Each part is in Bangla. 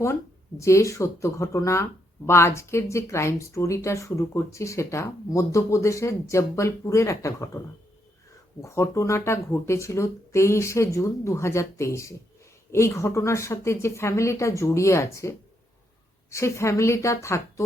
এখন যে সত্য ঘটনা বা আজকের যে ক্রাইম স্টোরিটা শুরু করছি সেটা মধ্যপ্রদেশের জব্বলপুরের একটা ঘটনা। ঘটনাটা ঘটেছিল তেইশে জুন দু হাজার তেইশে। এই ঘটনার সাথে যে ফ্যামিলিটা জড়িয়ে আছে, সেই ফ্যামিলিটা থাকতো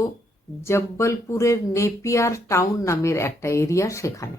জব্বলপুরের নেপিয়ার টাউন নামের একটা এরিয়া সেখানে।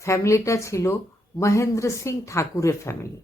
ফ্যামিলিটা ছিল মহেন্দ্র সিং ঠাকুরের ফ্যামিলি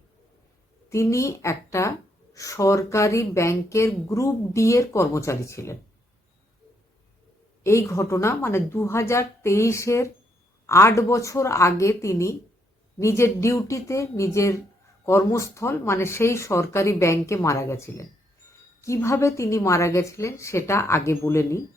তিনি একটা সরকারি ব্যাংকের গ্রুপ ডি এর কর্মচারী ছিলেন। এই ঘটনা মানে দু হাজার তেইশের আট বছর আগে তিনি নিজের ডিউটিতে নিজের কর্মস্থল মানে সেই সরকারি ব্যাংকে মারা গেছিলেন। কীভাবে তিনি মারা গেছিলেন সেটা আগে বলে নিই।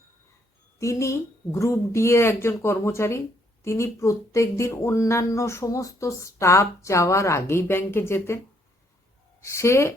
তিনি গ্রুপ ডি এর একজন কর্মচারী। তিনি প্রত্যেক দিন অন্যান্য সমস্ত স্টাফ যাওয়ার আগেই ব্যাংকে যেতেন। সে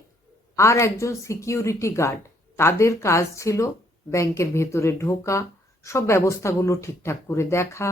আর একজন সিকিউরিটি গার্ড। তাদের কাজ ছিল ব্যাংকের ভেতরে ঢোকা, সব ব্যবস্থাগুলো ঠিকঠাক করে দেখা,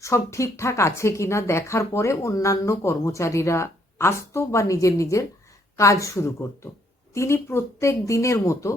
সব ঠিকঠাক আছে কিনা দেখার পরে অন্যান্য কর্মচারীরা আসতো বা নিজের নিজের কাজ শুরু করত। তিনি প্রত্যেক দিনের মতো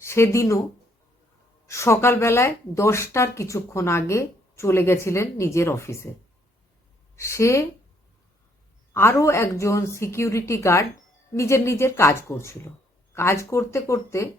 সেদিনও সকালবেলায় দশটার কিছুক্ষণ আগে চলে গেছিলেন নিজের অফিসে। সে আরও একজন সিকিউরিটি গার্ড নিজের নিজের কাজ করছিল। কাজ করতে করতে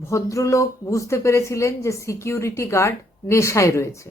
ভদ্রলোক বুঝতে পেরেছিলেন যে সিকিউরিটি গার্ড নেশায় রয়েছে।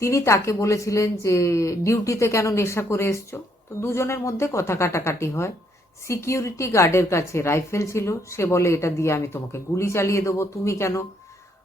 তিনি তাকে বলেছিলেন যে, ডিউটিতে কেন নেশা করে এসছো? তো দুজনের মধ্যে কথা কাটাকাটি হয়। সিকিউরিটি গার্ডের কাছে রাইফেল ছিল। সে বলে, এটা দিয়ে আমি তোমাকে গুলি চালিয়ে দেবো। তুমি কেন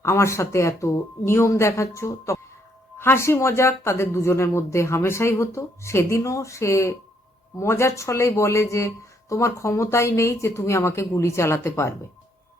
আমার সাথে এত নিয়ম দেখাচ্ছ? হাসি মজাক তাদের দুজনের মধ্যে হামেশাই হতো। সেদিনও সে মজার ছলেই বলে যে, তোমার ক্ষমতাই নেই যে তুমি আমাকে গুলি চালাতে পারবে।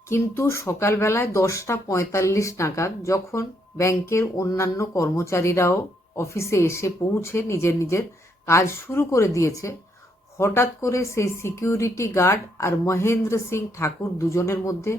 কিন্তু সকালবেলায় দশটা পঁয়তাল্লিশ নাগাদ যখন ব্যাংকের অন্যান্য কর্মচারীরাও অফিসে এসে পৌঁছে নিজের নিজের কাজ শুরু করে দিয়েছে, হঠাৎ করে সেই সিকিউরিটি গার্ড আর মহেন্দ্র সিং ঠাকুর দুজনের মধ্যে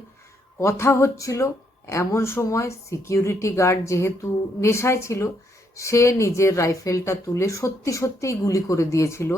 কথা হচ্ছিল। এমন সময় সিকিউরিটি গার্ড যেহেতু নেশায় ছিল, সে নিজের রাইফেলটা তুলে সত্যি সত্যিই গুলি করে দিয়েছিল।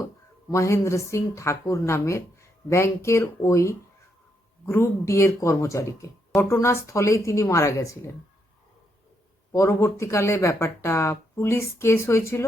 মহেন্দ্র সিং ঠাকুর নামের ব্যাংকের ওই গ্রুপ ডি এর কর্মচারীকে। ঘটনাস্থলেই তিনি মারা গেছিলেন। পরবর্তীকালে ব্যাপারটা পুলিশ কেস হয়েছিল।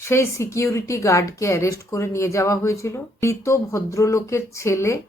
সেই সিকিউরিটি গার্ডকে অ্যারেস্ট করে নিয়ে যাওয়া হয়েছিল। মৃত ভদ্রলোকের ছেলে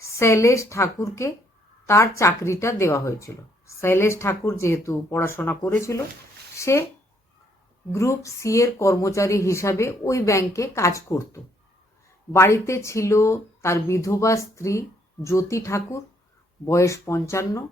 শৈলেশ ঠাকুরকে তার চাকরিটা দেওয়া হয়েছিল। শৈলেশ ঠাকুর যেহেতু পড়াশোনা করেছিল, সে গ্রুপ সি এর কর্মচারী হিসাবে ওই ব্যাংকে কাজ করত। বাড়িতে ছিল তার বিধবা স্ত্রী জ্যোতি ঠাকুর, বয়স পঞ্চান্ন,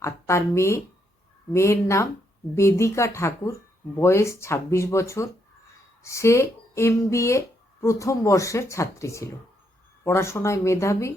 আর তার মেয়ে। মেয়ের নাম বেদিকা ঠাকুর, বয়স ২৬ বছর। সে এমবিএ প্রথম বর্ষের ছাত্রী ছিল। পড়াশোনায় মেধাবী,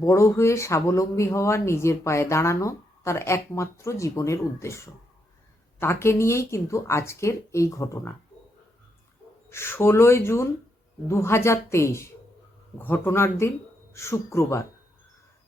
বড় হয়ে স্বাবলম্বী হওয়া নিজের পায়ে দাঁড়ানো তার একমাত্র জীবনের উদ্দেশ্য। তাকে নিয়েই কিন্তু আজকের এই ঘটনা। ষোলোই জুন দু হাজার তেইশ, ঘটনার দিন শুক্রবার।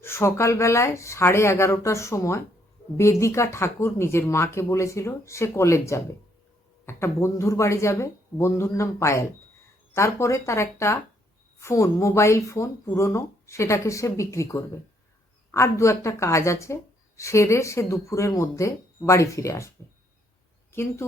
সকালবেলায় সাড়ে এগারোটার সময় বেদিকা ঠাকুর নিজের মাকে বলেছিল, সে কলেজ যাবে। একটা বন্ধুর বাড়ি যাবে। বন্ধুর নাম পায়েল। তারপরে তার একটা ফোন, মোবাইল ফোন পুরনো, সেটাকে সে বিক্রি করবে। আর দু একটা কাজ আছে। সেরে সে দুপুরের মধ্যে বাড়ি ফিরে আসবে। কিন্তু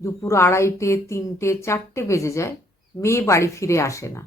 দুপুর আড়াইটে, তিনটে, চারটে বেজে যায়, মেয়ে বাড়ি ফিরে আসে না।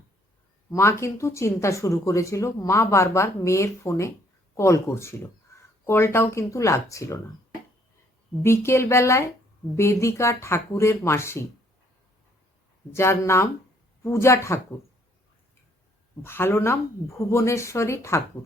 মা কিন্তু চিন্তা শুরু করেছিল, মা বারবার মেয়ের ফোনে কল করছিল। কলটাও কিন্তু লাগছিল না। বিকেলবেলায় বেদিকা ঠাকুরের মাসি, যার নাম পূজা ঠাকুর, ভালো নাম ভুবনেশ্বরী ঠাকুর।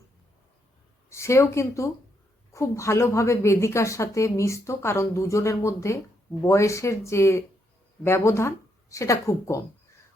সেও কিন্তু খুব ভালোভাবে বেদিকার সাথে মিশত, কারণ দুজনের মধ্যে বয়সের যে ব্যবধান, সেটা খুব কম।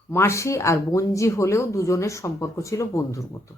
মাসি আর বঞ্জি হলেও দুজনের সম্পর্ক ছিল বন্ধুর মতো।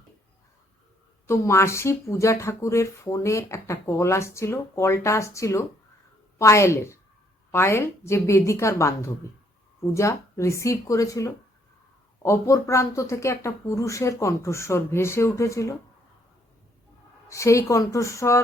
তো মাসি পূজা ঠাকুরের ফোনে একটা কল আসছিল, কলটা আসছিল পায়েলের। পায়েল যে বেদিকার বান্ধবী, পূজা রিসিভ করেছিল। অপর প্রান্ত থেকে একটা পুরুষের কণ্ঠস্বর ভেসে উঠেছিল। সেই কণ্ঠস্বর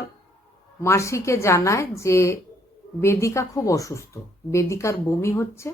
মাসিকে জানায় যে বেদিকা খুব অসুস্থ। বেদিকার বমি হচ্ছে।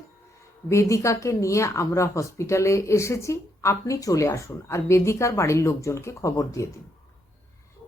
বেদিকাকে নিয়ে আমরা হসপিটালে এসেছি। আপনি চলে আসুন আর বেদিকার বাড়ির লোকজনকে খবর দিয়ে দিন।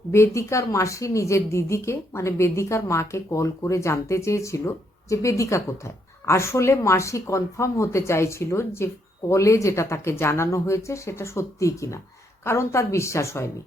বেদিকার মাসি নিজের দিদিকে মানে বেদিকার মাকে কল করে জানতে চেয়েছিল যে বেদিকা কোথায়। আসলে মাসি কনফার্ম হতে চাইছিল যে কলে যেটা তাকে জানানো হয়েছে সেটা সত্যিই কিনা, কারণ তার বিশ্বাস হয়নি।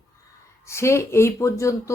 সে এই পর্যন্ত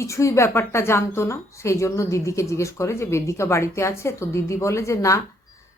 কিছুই ব্যাপারটা জানতো না। সেই জন্য দিদিকে জিজ্ঞেস করে যে, বেদিকা বাড়িতে আছে? তো দিদি বলে যে, না,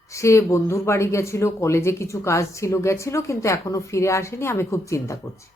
সে বন্ধুর বাড়ি গেছিল, কলেজে কিছু কাজ ছিল, গেছিল, কিন্তু এখনও ফিরে আসেনি। আমি খুব চিন্তা করছি।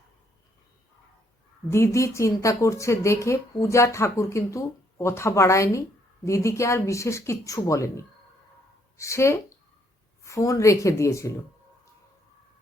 দিদি চিন্তা করছে দেখে পূজা ঠাকুর কিন্তু কথা বাড়ায়নি। দিদিকে আর বিশেষ কিচ্ছু বলেনি। সে ফোন রেখে দিয়েছিল।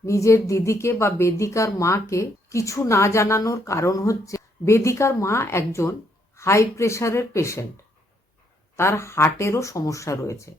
নিজের দিদিকে বা বেদিকার মাকে কিছু না জানানোর কারণ হচ্ছে বেদিকার মা একজন হাই প্রেশারের পেশেন্ট তার হার্টেরও সমস্যা রয়েছে।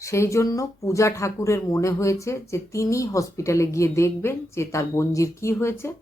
সেই জন্য পূজা ঠাকুরের মনে হয়েছে যে তিনি হসপিটালে গিয়ে দেখবেন যে তার বঞ্জির কি হয়েছে,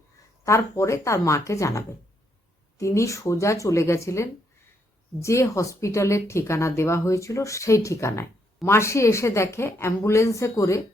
তারপরে তার মাকে জানাবেন। তিনি সোজা চলে গেছিলেন। যে হসপিটালের ঠিকানা দেওয়া হয়েছিল সেই ঠিকানায়। মাসি এসে দেখে অ্যাম্বুলেন্সে করে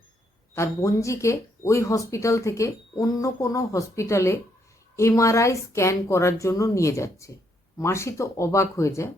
তার বঞ্জিকে ওই হসপিটাল থেকে অন্য কোনো হসপিটালে এমআরআই স্ক্যান করার জন্য নিয়ে যাচ্ছে। মাসি তো অবাক হয়ে যায়।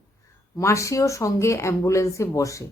মাসিও সঙ্গে অ্যাম্বুলেন্সে বসে।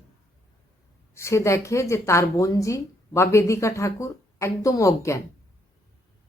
সে দেখে যে তার বঞ্জি বা বেদিকা ঠাকুর একদম অজ্ঞান।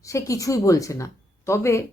সে কিছুই বলছে না, তবে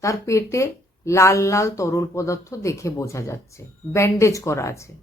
তার পেটে লাল লাল তরল পদার্থ দেখে বোঝা যাচ্ছে। ব্যান্ডেজ করা আছে।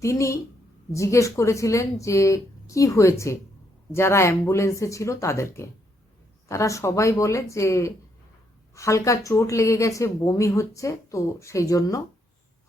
তিনি জিজ্ঞেস করেছিলেন যে, কি হয়েছে? যারা অ্যাম্বুলেন্সে ছিল তাদেরকে। তারা সবাই বলে যে হালকা চোট লেগে গেছে, বমি হচ্ছে, তো সেই জন্য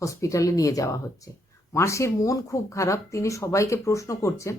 হসপিটালে নিয়ে যাওয়া হচ্ছে। মাসির মন খুব খারাপ, তিনি সবাইকে প্রশ্ন করছেন,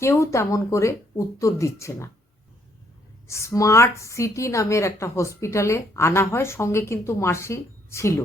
কেউ তেমন করে উত্তর দিচ্ছে না। স্মার্ট সিটি নামের একটা হসপিটালে আনা হয়, সঙ্গে কিন্তু মাসি ছিল।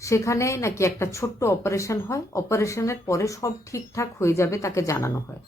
সেখানে নাকি একটা ছোট্ট অপারেশন হয় অপারেশনের পরে সব ঠিকঠাক হয়ে যাবে তাকে জানানো হয়।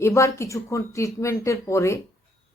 এবার কিছুক্ষণ ট্রিটমেন্টের পরে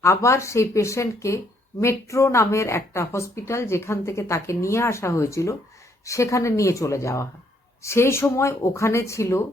আবার সেই পেশেন্টকে মেট্রো নামের একটা হসপিটাল যেখান থেকে তাকে নিয়ে আসা হয়েছিল, সেখানে নিয়ে চলে যাওয়া হয়। সেই সময় ওখানে ছিল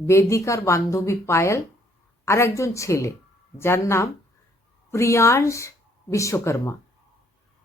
বেদিকার বান্ধবী পায়েল আর একজন ছেলে, যার নাম প্রিয়াংশ বিশ্বকর্মা।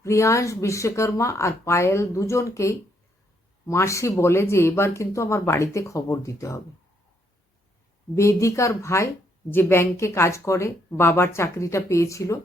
প্রিয়াংশ বিশ্বকর্মা আর পায়েল দুজনকেই মাসি বলে যে, এবার কিন্তু আমার বাড়িতে খবর দিতে হবে। বেদিকার ভাই যে ব্যাংকে কাজ করে, বাবার চাকরিটা পেয়েছিল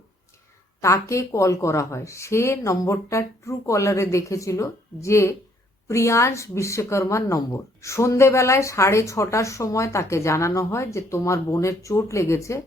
তাকে কল করা হয়। সে নম্বরটা ট্রু কলারে দেখেছিল যে প্রিয়াংশ বিশ্বকর্মার নম্বর। সন্ধেবেলায় সাড়ে ছটার সময় তাকে জানানো হয় যে, তোমার বোনের চোট লেগেছে,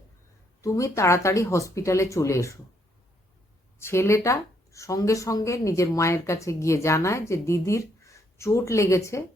তুমি তাড়াতাড়ি হসপিটালে চলে এসো। ছেলেটা সঙ্গে সঙ্গে নিজের মায়ের কাছে গিয়ে জানায় যে, দিদির চোট লেগেছে,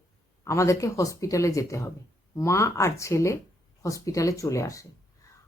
আমাদেরকে হসপিটালে যেতে হবে। মা আর ছেলে হসপিটালে চলে আসে।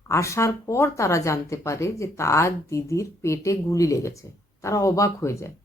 আসার পর তারা জানতে পারে যে তার দিদির পেটে গুলি লেগেছে। তারা অবাক হয়ে যায়।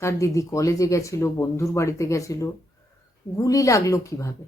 তার দিদি কলেজে গেছিল, বন্ধুর বাড়িতে গেছিল। গুলি লাগল কীভাবে?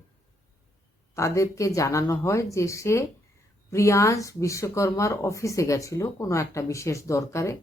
তাদেরকে জানানো হয় যে সে প্রিয়াংশ বিশ্বকর্মার অফিসে গেছিল কোনো একটা বিশেষ দরকারে।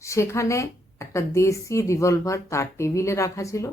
সেখানে একটা দেশি রিভলভার তার টেবিলে রাখা ছিল।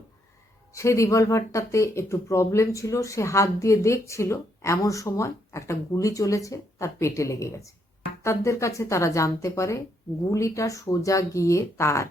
সেই রিভলভারটাতে একটু প্রবলেম ছিল, সে হাত দিয়ে দেখছিল, এমন সময় একটা গুলি চলেছে, তার পেটে লেগে গেছে। ডাক্তারদের কাছে তারা জানতে পারে, গুলিটা সোজা গিয়ে তার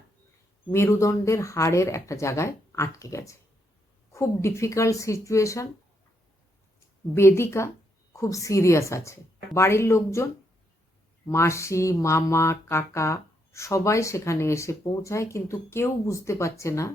মেরুদণ্ডের হাড়ের একটা জায়গায় আটকে গেছে। খুব ডিফিকাল্ট সিচুয়েশন বেদিকা খুব সিরিয়াস আছে। বাড়ির লোকজন, মাসি, মামা, কাকা সবাই সেখানে এসে পৌঁছায়, কিন্তু কেউ বুঝতে পারছে না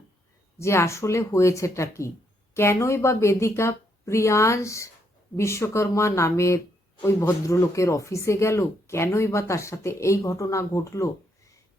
যে আসলে হয়েছেটা কি? কেনই বা বেদিকা প্রিয়াংশ বিশ্বকর্মা নামের ওই ভদ্রলোকের অফিসে গেল? কেনই বা তার সাথে এই ঘটনা ঘটলো?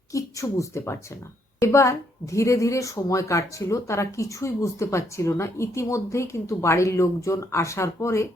কিচ্ছু বুঝতে পারছে না। এবার ধীরে ধীরে সময় কাটছিল, তারা কিছুই বুঝতে পারছিল না। ইতিমধ্যেই কিন্তু বাড়ির লোকজন আসার পরে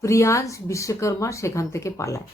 প্রিয়াংশ বিশ্বকর্মা সেখান থেকে পালায়।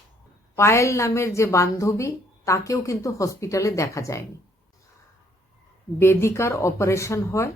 পায়েল নামের যে বান্ধবী, তাকেও কিন্তু হসপিটালে দেখা যায়নি। বেদিকার অপারেশন হয়,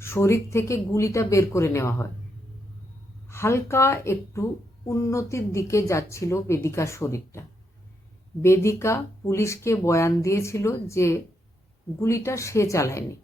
শরীর থেকে গুলিটা বের করে নেওয়া হয়। হালকা একটু উন্নতির দিকে যাচ্ছিল বেদিকার শরীরটা। বেদিকা পুলিশকে বয়ান দিয়েছিল যে গুলিটা সে চালায়নি।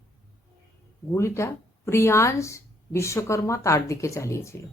গুলিটা প্রিয়াংশ বিশ্বকর্মা তার দিকে চালিয়েছিল।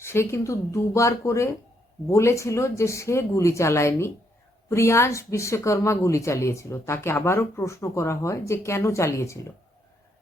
সে কিন্তু দুবার করে বলেছিল যে সে গুলি চালায়নি প্রিয়াংশ বিশ্বকর্মা গুলি চালিয়েছিল। তাকে আবারও প্রশ্ন করা হয় যে কেন চালিয়েছিল?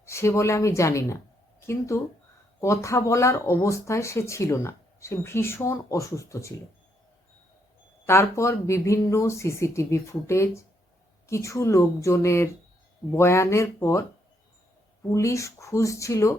সে বলে, আমি জানি না। কিন্তু কথা বলার অবস্থায় সে ছিল না। সে ভীষণ অসুস্থ ছিল। তারপর বিভিন্ন সিসিটিভি ফুটেজ, কিছু লোকজনের বয়ানের পর পুলিশ খুঁজছিল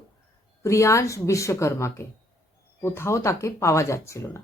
প্রিয়াংশ বিশ্বকর্মাকে। কোথাও তাকে পাওয়া যাচ্ছিল না।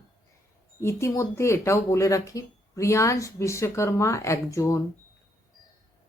ইতিমধ্যে এটাও বলে রাখি প্রিয়াংশ বিশ্বকর্মা একজন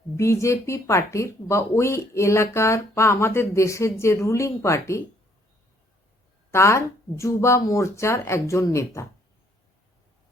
বিজেপি পার্টির বা ওই এলাকার বা আমাদের দেশের যে রুলিং পার্টি তার যুবা মোর্চার একজন নেতা।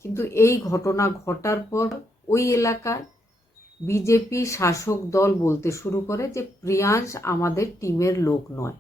কিন্তু এই ঘটনা ঘটার পর ওই এলাকার বিজেপি শাসক দল বলতে শুরু করে যে প্রিয়াংশ আমাদের টিমের লোক নয়।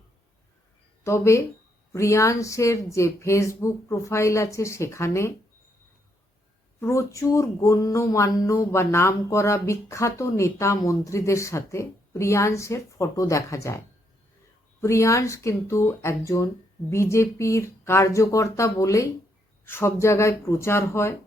তবে প্রিয়াংশের যে ফেসবুক প্রোফাইল আছে সেখানে প্রচুর গণ্যমান্য বা নাম করা বিখ্যাত নেতা মন্ত্রীদের সাথে প্রিয়াংশের ফটো দেখা যায়। প্রিয়াংশ কিন্তু একজন বিজেপির কার্যকর্তা বলেই সব জায়গায় প্রচার হয়।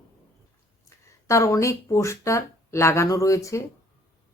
তার অনেক পোস্টার লাগানো রয়েছে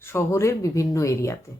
শহরের বিভিন্ন এরিয়াতে।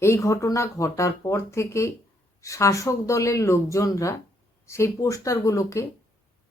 এই ঘটনা ঘটার পর থেকেই শাসক দলের লোকজনরা সেই পোস্টারগুলোকে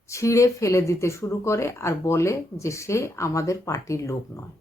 ছিঁড়ে ফেলে দিতে শুরু করে আর বলে যে সে আমাদের পার্টির লোক নয়।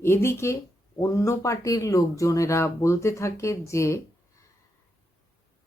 এদিকে অন্য পার্টির লোকজনেরা বলতে থাকে যে,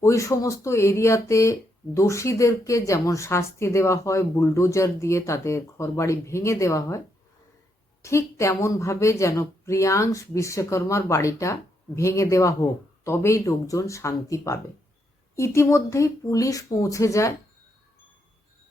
ওই সমস্ত এরিয়াতে দোষীদেরকে যেমন শাস্তি দেওয়া হয়, বুলডোজার দিয়ে তাদের ঘরবাড়ি ভেঙে দেওয়া হয়, ঠিক তেমনভাবে যেন প্রিয়াংশ বিশ্বকর্মার বাড়িটা ভেঙে দেওয়া হোক, তবেই লোকজন শান্তি পাবে। ইতিমধ্যেই পুলিশ পৌঁছে যায়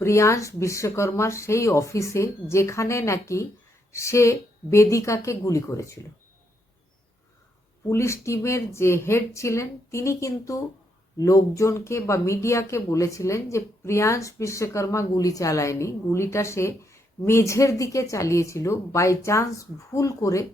প্রিয়াংশ বিশ্বকর্মার সেই অফিসে যেখানে নাকি সে বেদিকাকে গুলি করেছিল। পুলিশ টিমের যে হেড ছিলেন, তিনি কিন্তু লোকজনকে বা মিডিয়াকে বলেছিলেন যে প্রিয়াংশ বিশ্বকর্মা গুলি চালায়নি, গুলিটা সে মেঝের দিকে চালিয়েছিল। বাই চান্স ভুল করে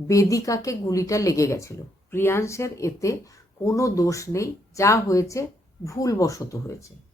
বেদিকাকে গুলিটা লেগে গেছিল। প্রিয়াংশের এতে কোনো দোষ নেই, যা হয়েছে ভুলবশত হয়েছে।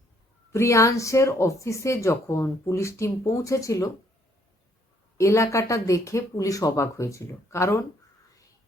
প্রিয়াংশের অফিসে যখন পুলিশ টিম পৌঁছেছিল, এলাকাটা দেখে পুলিশ অবাক হয়েছিল। কারণ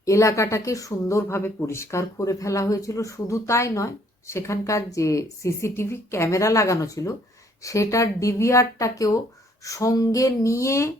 এলাকাটাকে সুন্দরভাবে পরিষ্কার করে ফেলা হয়েছিল। শুধু তাই নয়, সেখানকার যে সিসিটিভি ক্যামেরা লাগানো ছিল, সেটার ডিভিআরটাকেও সঙ্গে নিয়ে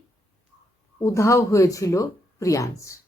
উধাও হয়েছিল প্রিয়াংশ।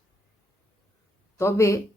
তবে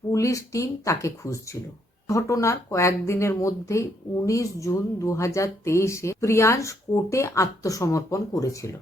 পুলিশ টিম তাকে খুঁজছিল। ঘটনার কয়েকদিনের মধ্যেই উনিশ জুন দু হাজার তেইশে প্রিয়াংশ কোর্টে আত্মসমর্পণ করেছিল।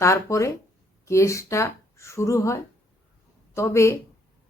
তারপরে কেসটা শুরু হয়। তবে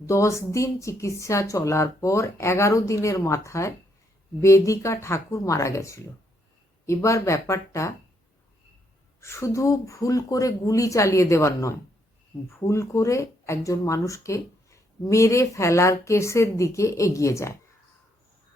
দশ দিন চিকিৎসা চলার পর এগারো দিনের মাথায় বেদিকা ঠাকুর মারা গেছিল। এবার ব্যাপারটা শুধু ভুল করে গুলি চালিয়ে দেওয়ার নয়, ভুল করে একজন মানুষকে মেরে ফেলার কেসের দিকে এগিয়ে যায়।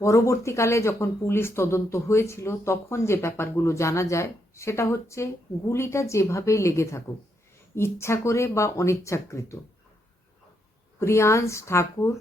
পরবর্তীকালে যখন পুলিশ তদন্ত হয়েছিল, তখন যে ব্যাপারগুলো জানা যায়, সেটা হচ্ছে গুলিটা যেভাবেই লেগে থাকুক, ইচ্ছা করে বা অনিচ্ছাকৃত। প্রিয়াংশ ঠাকুর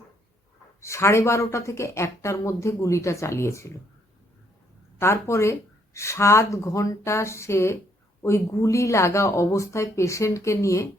সাড়ে বারোটা থেকে একটার মধ্যে গুলিটা চালিয়েছিল। তারপরে সাত ঘণ্টা সে ওই গুলি লাগা অবস্থায় পেশেন্টকে নিয়ে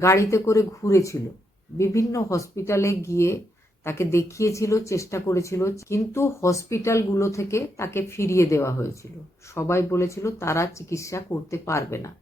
গাড়িতে করে ঘুরেছিল। বিভিন্ন হসপিটালে গিয়ে তাকে দেখিয়েছিল, চেষ্টা করেছিল, কিন্তু হসপিটালগুলো থেকে তাকে ফিরিয়ে দেওয়া হয়েছিল। সবাই বলেছিল, তারা চিকিৎসা করতে পারবে না।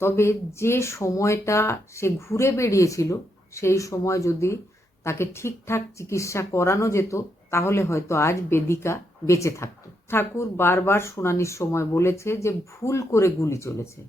তবে যে সময়টা সে ঘুরে বেরিয়েছিল সেই সময় যদি তাকে ঠিকঠাক চিকিৎসা করানো যেত, তাহলে হয়তো আজ বেদিকা বেঁচে থাকতো। ঠাকুর বারবার শুনানির সময় বলেছে যে, ভুল করে গুলি চলেছে।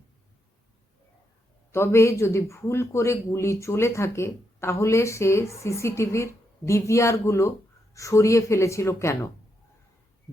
তবে যদি ভুল করে গুলি চলে থাকে তাহলে সে সিসিটিভির ডিভিআরগুলো সরিয়ে ফেলেছিল কেন?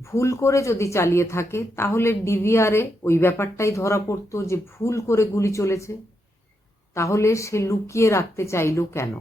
ভুল করে যদি চালিয়ে থাকে, তাহলে ডিভিআরে ওই ব্যাপারটাই ধরা পড়তো যে ভুল করে গুলি চলেছে। তাহলে সে লুকিয়ে রাখতে চাইল কেন?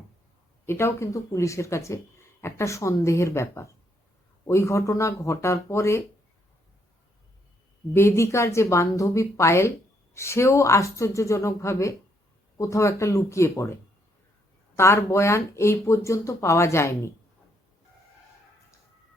এটাও কিন্তু পুলিশের কাছে একটা সন্দেহের ব্যাপার। ওই ঘটনা ঘটার পরে বেদিকার যে বান্ধবী পায়েল, সেও আশ্চর্যজনকভাবে কোথাও একটা লুকিয়ে পড়ে। তার বয়ান এই পর্যন্ত পাওয়া যায়নি।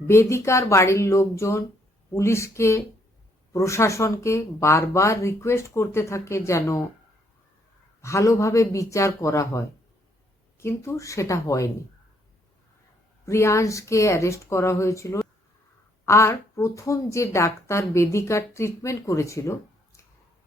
বেদিকার বাড়ির লোকজন পুলিশকে, প্রশাসনকে বারবার রিকোয়েস্ট করতে থাকে যেন ভালোভাবে বিচার করা হয়, কিন্তু সেটা হয়নি। প্রিয়াংশকে অ্যারেস্ট করা হয়েছিল আর প্রথম যে ডাক্তার বেদিকার ট্রিটমেন্ট করেছিল,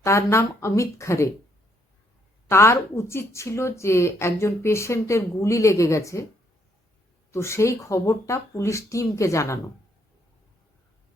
তার নাম অমিত খারে তার উচিত ছিল যে একজন পেশেন্টের গুলি লেগে গেছে। তো সেই খবরটা পুলিশ টিমকে জানানো।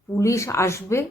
পুলিশ আসবে,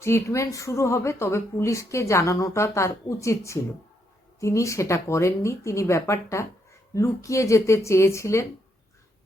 ট্রিটমেন্ট শুরু হবে, তবে পুলিশকে জানানোটা তার উচিত ছিল। তিনি সেটা করেননি। তিনি ব্যাপারটা লুকিয়ে যেতে চেয়েছিলেন।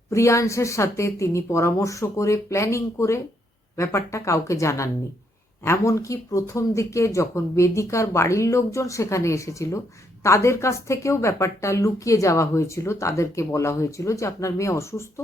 প্রিয়াংশের সাথে তিনি পরামর্শ করে প্ল্যানিং করে ব্যাপারটা কাউকে জানাননি। এমনকি প্রথম দিকে যখন বেদিকার বাড়ির লোকজন সেখানে এসেছিল, তাদের কাছ থেকেও ব্যাপারটা লুকিয়ে যাওয়া হয়েছিল। তাদেরকে বলা হয়েছিল যে, আপনার মেয়ে অসুস্থ,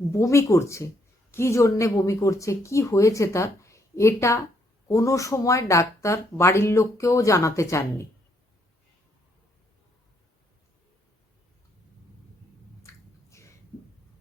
বমি করছে। কি জন্যে বমি করছে? কি হয়েছে তার? এটা কোনো সময় ডাক্তার বাড়ির লোককেও জানাতে চাননি।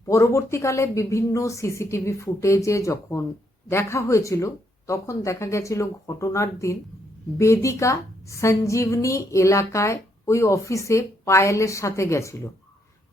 পরবর্তীকালে বিভিন্ন সিসিটিভি ফুটেজে যখন দেখা হয়েছিল তখন দেখা গেছিল ঘটনার দিন বেদিকা সঞ্জীবনী এলাকায় ওই অফিসে পায়েলের সাথে গেছিল।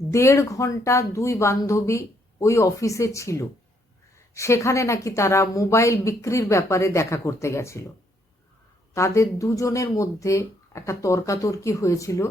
দেড় ঘণ্টা দুই বান্ধবী ওই অফিসে ছিল। সেখানে নাকি তারা মোবাইল বিক্রির ব্যাপারে দেখা করতে গেছিল। তাদের দুজনের মধ্যে একটা তর্কাতর্কি হয়েছিল।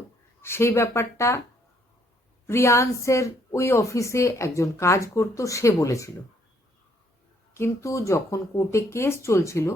সেই ব্যাপারটা প্রিয়ান্সের ওই অফিসে একজন কাজ করত, সে বলেছিল। কিন্তু যখন কোর্টে কেস চলছিল,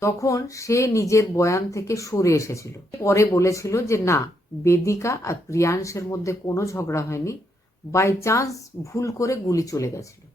তখন সে নিজের বয়ান থেকে সরে এসেছিল। পরে বলেছিল যে, না, বেদিকা আর প্রিয়াংশের মধ্যে কোনো ঝগড়া হয়নি। বাই চান্স ভুল করে গুলি চলে গেছিল।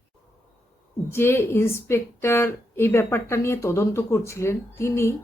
যে ইন্সপেক্টর এই ব্যাপারটা নিয়ে তদন্ত করছিলেন, তিনি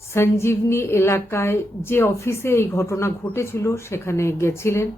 সঞ্জীবনী এলাকায় যে অফিসে এই ঘটনা ঘটেছিল, সেখানে গেছিলেন।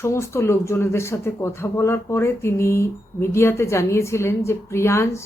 সমস্ত লোকজনেদের সাথে কথা বলার পরে তিনি মিডিয়াতে জানিয়েছিলেন যে প্রিয়াংশ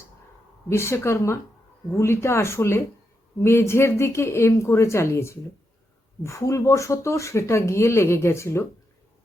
বিশ্বকর্মা গুলিটা আসলে মেঝের দিকে এম করে চালিয়েছিল। ভুলবশত সেটা গিয়ে লেগে গেছিল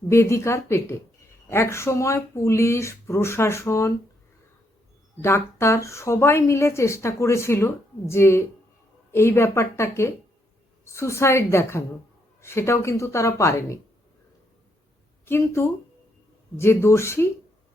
বেদিকার পেটে। একসময় পুলিশ, প্রশাসন, ডাক্তার সবাই মিলে চেষ্টা করেছিল যে এই ব্যাপারটাকে সুসাইড দেখানো সেটাও কিন্তু তারা পারেনি। কিন্তু যে দোষী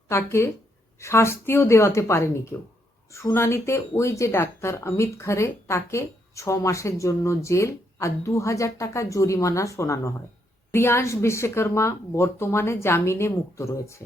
তাকে শাস্তিও দেওয়াতে পারেনি কেউ। শুনানিতে ওই যে ডাক্তার অমিত খারে তাকে ছ মাসের জন্য জেল আর দু হাজার টাকা জরিমানা শোনানো হয়। প্রিয়াংশ বিশ্বকর্মা বর্তমানে জামিনে মুক্ত রয়েছে।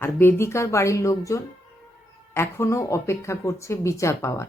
আর বেদিকার বাড়ির লোকজন এখনও অপেক্ষা করছে বিচার পাওয়ার।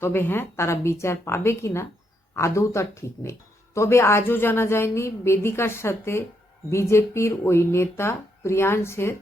তবে হ্যাঁ তারা বিচার পাবে কিনা, আদৌ তার ঠিক নেই। তবে আজও জানা যায়নি বেদিকার সাথে বিজেপির ওই নেতা প্রিয়াংশের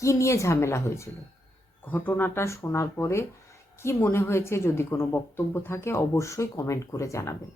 কি নিয়ে ঝামেলা হয়েছিল? ঘটনাটা শোনার পরে কি মনে হয়েছে? যদি কোনো বক্তব্য থাকে, অবশ্যই কমেন্ট করে জানাবেন।